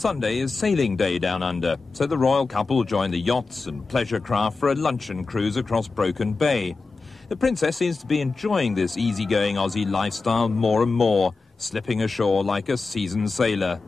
Sunday is sailing day down under, so the royal couple join the yachts and pleasure craft for a luncheon cruise across Broken Bay. The princess seems to be enjoying this easygoing Aussie lifestyle more and more, slipping ashore like a seasoned sailor.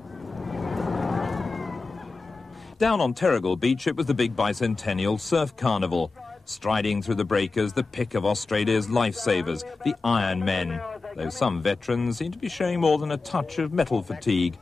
Down on Terrigal Beach, it was the big bicentennial surf carnival. Striding through the breakers, the pick of Australia's lifesavers, the Iron Men, though some veterans seem to be showing more than a touch of metal fatigue.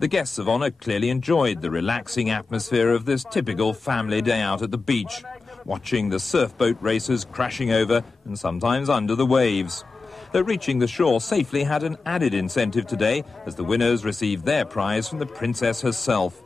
The guests of honour clearly enjoyed the relaxing atmosphere of this typical family day out at the beach, watching the surfboat racers crashing over and sometimes under the waves. Though reaching the shore safely had an added incentive today as the winners received their prize from the princess herself.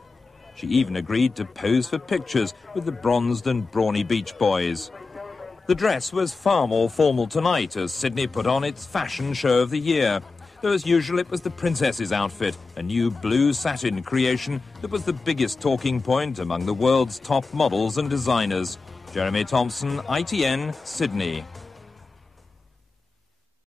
She even agreed to pose for pictures with the bronzed and brawny beach boys. The dress was far more formal tonight as Sydney put on its fashion show of the year. Though as usual it was the princess's outfit, a new blue satin creation that was the biggest talking point among the world's top models and designers. Jeremy Thompson, ITN, Sydney.